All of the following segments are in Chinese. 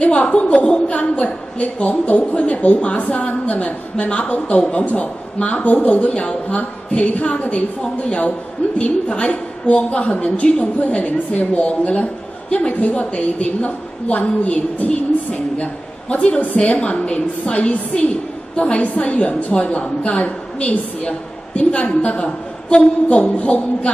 你話公共空間，喂，你港島區咩寶馬山係咪？唔係馬寶道講錯，馬寶道都有嚇、其他嘅地方都有。咁點解旺角行人專用區係零舍旺嘅咧？因為佢個地點咯，渾然天成嘅。我知道社民連誓師都喺西洋菜南街，咩事啊？點解唔得啊？公共空間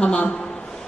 係嘛？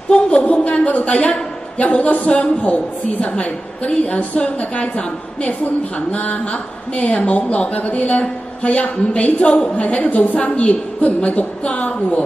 公共空間嗰度，第一有好多商鋪，事實係嗰啲誒商嘅街站，咩寬頻啊嚇，咩啊網絡啊嗰啲咧，係啊唔俾租，係喺度做生意，佢唔係獨家嘅喎。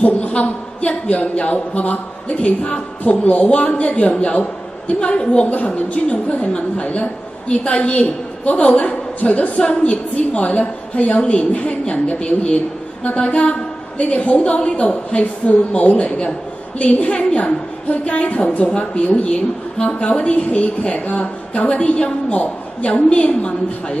紅磡一樣有係嘛？你其他銅鑼灣一樣有，點解旺嘅行人專用區係問題呢？而第二嗰度呢，除咗商業之外呢，係有年輕人嘅表演。嗱，大家你哋好多呢度係父母嚟嘅，年輕人去街頭做下表演嚇、搞一啲戲劇啊，搞一啲音樂，有咩問題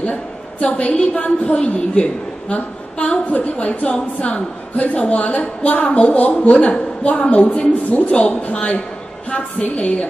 呢？就俾呢班區議員嚇、包括呢位莊生，佢就話咧：哇冇網管啊，哇冇政府狀態，嚇死你嘅！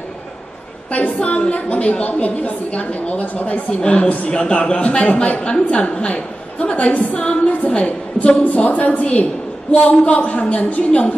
第三咧，我未講完，呢、個時間係我嘅，坐低先啊我冇。時間答㗎。唔係唔係，等陣係。咁啊，第三咧就係、眾所周知，旺角行人專用區，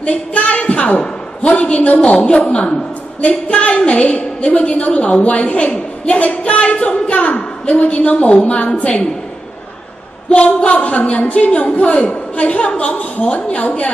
你街頭可以見到黃毓民，你街尾你會見到劉慧卿，你喺街中間你會見到毛孟靜。旺角行人專用區係香港罕有嘅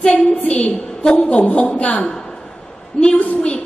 政治公共空間。Newsweek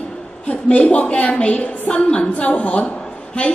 係美國嘅美新聞週刊喺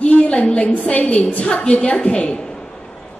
二零零四年七月嘅一期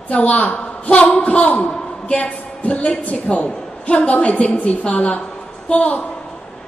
就話 Hong Kong gets political，香港係政治化啦。個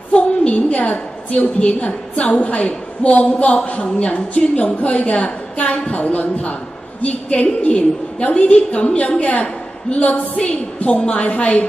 封面嘅照片啊，就係、旺角行人專用區嘅街頭論壇，而竟然有呢啲咁樣嘅律師同埋係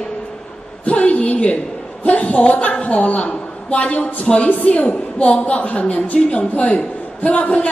區議員，佢何德何能話要取消旺角行人專用區？佢話佢嘅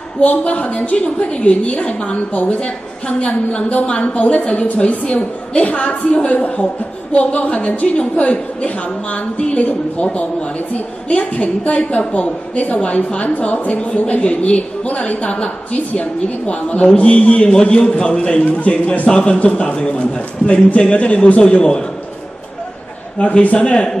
旺角行人專用區嘅原意咧係漫步嘅啫，行人唔能夠漫步咧就要取消。你下次去旺旺角行人專用區，你行慢啲你都唔妥當，我話你知。你一停低腳步，你就違反咗政府嘅原意。好啦，你答啦，主持人已經話我啦。冇意義，我要求寧靜嘅三分鐘答你嘅問題。寧靜嘅啫，你冇騷擾我嘅。嗱，其實咧，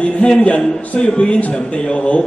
年輕人需要表演場地又好，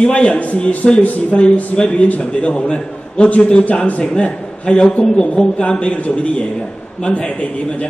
示威人士需要示威示威表演場地都好咧，我絕對贊成咧係有公共空間俾佢做呢啲嘢嘅。問題係地點嘅啫。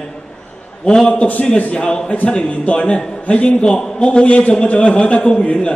我讀書嘅時候喺七零年代咧喺英國，我冇嘢做我就去海德公園嘅。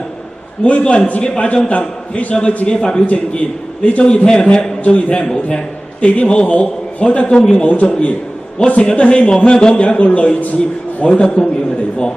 每個人自己擺張凳，企上去自己發表政見。你中意聽就聽，唔中意聽唔好聽。地點好好，海德公園我好中意。我成日都希望香港有一個類似海德公園嘅地方。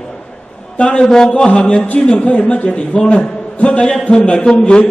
但係旺角行人專用區係乜嘢地方呢？佢第一佢唔係公園，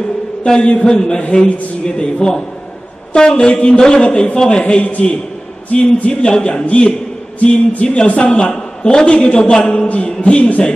第二佢唔係棄置嘅地方。當你見到一個地方係棄置，漸漸有人煙，漸漸有生物，嗰啲叫做渾然天成。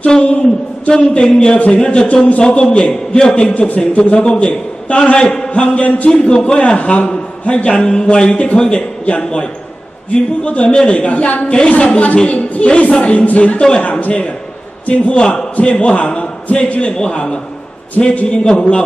眾眾定若成咧，就眾所公認；約定俗成，眾所公認。但係行人專用區係行係人為的區域，人為。原本嗰度係咩嚟㗎？人幾十年前，幾十年前都係行車嘅。政府話車唔好行啊，車主你唔好行啊，車主應該好嬲。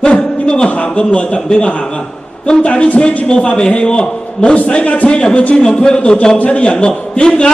喂，點解我行咁耐就唔俾我行啊？咁但係啲車主冇發脾氣喎，冇使架車入去專用區嗰度撞親啲人喎。點解？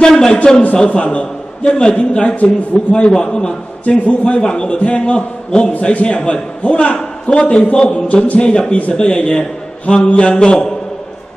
因為遵守法律。因為點解政府規劃啊嘛？政府規劃我咪聽咯，我唔使車入去。好啦，嗰、個地方唔準車入，變成乜嘢嘢？行人用。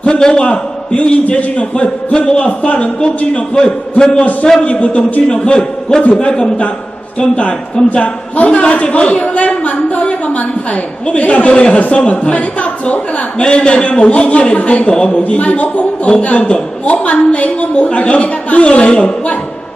佢冇話表演者專用區，佢冇話法輪功專用區，佢冇話商業活動專用區。嗰條街咁大、咁大、咁窄，點好啦我？要咧問多一個問題。我未答到你嘅核心問題唔係你答咗㗎啦。咩咩咩冇意義你唔公道啊冇意義唔係我公道㗎。冇公道我問你，我冇意你嘅答呢個理論喂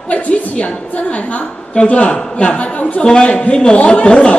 喂，主持人真係吓。夠鐘啦又嗱。各位希望我保留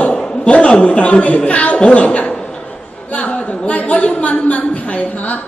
保留回答嘅權利保留佢㗎嗱，我要問問題嚇，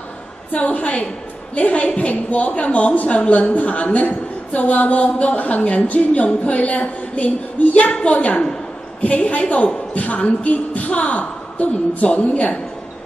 就係、你喺蘋果嘅網上論壇咧，就話旺角行人專用區咧，連一個人企喺度彈吉他都唔準嘅，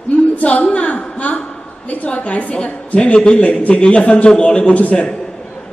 唔準啊嚇！你再解釋啊！請你俾寧靜嘅一分鐘我，你冇出聲。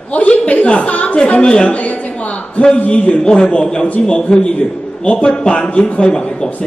我已經俾咗三分鐘你啊，正話。區議員，我係黃油尖旺區議員，我不扮演規劃嘅角色。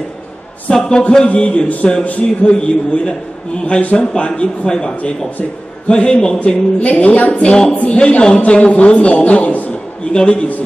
十個區議員上書區議會咧，唔係想扮演規劃者角色，佢希望政府你哋有政治希望政府望呢件事，研究呢件事。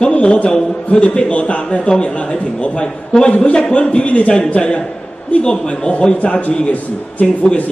咁我就佢哋逼我答咧，當日啦喺蘋果批，佢話如果一個人表演你制唔制啊？呢、個唔係我可以揸主意嘅事，政府嘅事。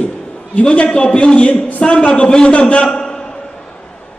如果一個表演，三百個表演得唔得？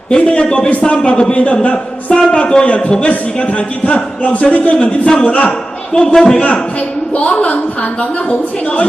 俾得一個俾三百個表演得唔得？三百個人同一時間彈吉他，樓上啲居民點生活啊？公唔公平啊？蘋果論壇講得好清楚，所以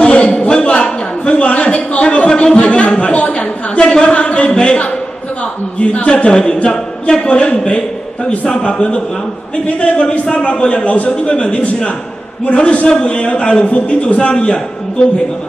佢話佢話咧一個不公平嘅問題一個人彈一個人你唔俾佢話唔原則就係原則，一個人唔俾，等於三百個人都唔啱。你俾得一個俾三百個人，樓上啲居民點算啊？門口啲商户又有大龍鳳，點做生意啊？唔公平啊嘛，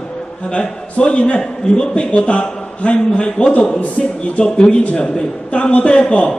係咪？所以咧，如果逼我答，係唔係嗰度唔適宜作表演場地？答我得一個，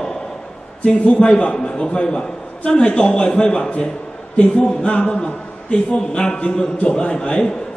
政府規劃唔係我規劃，真係當我係規劃者，地方唔啱啊嘛，地方唔啱點會咁做啦？係咪？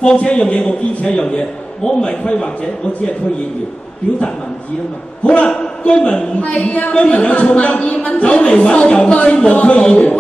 況且一樣嘢，我堅持一樣嘢，我唔係規劃者，我只係區議員，表達民意啊嘛。好啦，居民唔係啊，居民有噪音，走嚟揾油尖旺區議員。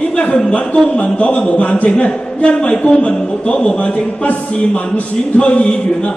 點解佢唔揾公民黨嘅毛孟靜咧？因為公民黨毛孟靜不是民選區議員啊，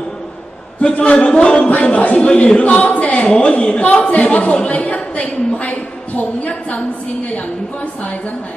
佢走去揾根本唔係當區民選區議員啊嘛。多謝，所以呢多謝我同你一定唔係同一陣線嘅人，唔該晒，真係。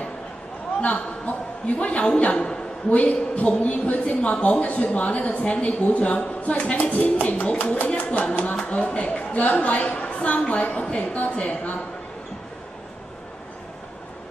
嗱，我如果有人會同意佢正話講嘅説話咧，就請你鼓掌。所以請你千祈唔好鼓你一個人係嘛？OK，兩位、三位，OK，多謝嚇。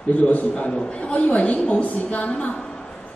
你仲有時間喎？我以為已經冇時間啊嘛。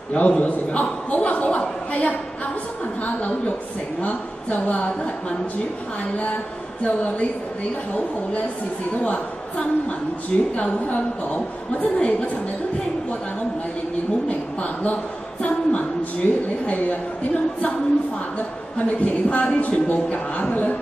有仲有時間。哦，好啊，好啊，係啊，啊，我想問下柳玉成啊，就話都係民主派咧，就話你你嘅口號咧，時時都話真民主救香港，我真係我尋日都聽但我唔係仍然好明白咯。真民主你係啊點樣真法咧？係咪其他啲全部假嘅咧？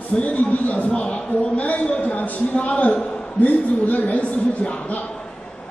所以你理解错了，我没有讲其他的民主的人士是假的，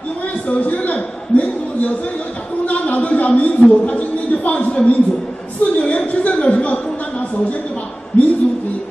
因为首先呢，民主有时候有讲共产党都讲民主，他今天就放弃了民主。四九年执政的时候，共产党首先就把民主给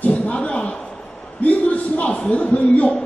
检查掉了，民主的旗号谁都可以用，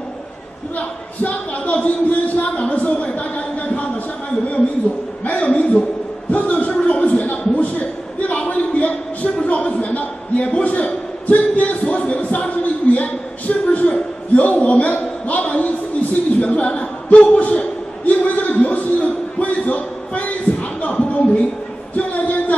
是不是？香港到今天，香港的社会大家应该看到，香港有没有民主？没有民主。特首是不是我们选的？不是。立法会议员是不是我们选的？也不是。今天所选的三十个议员，是不是由我们老百姓自己心里选出来的？都不是，因为这个游戏规则非常的不公平。就那天在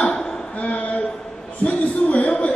呃选举事务委员会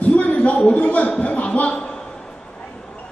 提问的时候，我就问彭法官，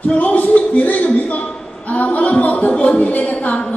九龙溪给了一个名吗，啊，我諗我都滿意你嘅答案。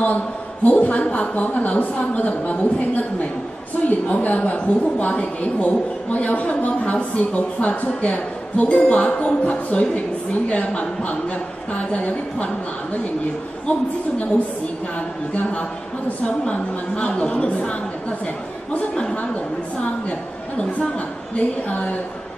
好坦白講啊，柳生我就唔係好聽得明。雖然我嘅普通話係幾好，我有香港考試局發出嘅普通話高級水平試嘅文憑嘅，但係就有啲困難咯，仍然。我唔知仲有冇時間而家嚇，我就想問問下龍生嘅，多謝。我想問下龍生嘅，阿龍生啊，你誒？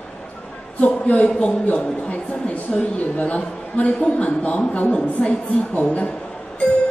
族裔共融係真係需要㗎啦。我哋公民黨九龍西支部咧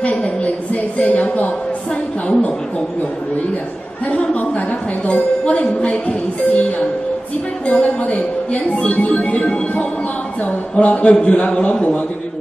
係零零四四有個西九龍共融會嘅。喺香港大家睇到，我哋唔係歧視人，只不過咧我哋有時言語唔通咯，就好啦，對唔住啦，我諗冇啊，叫你冇。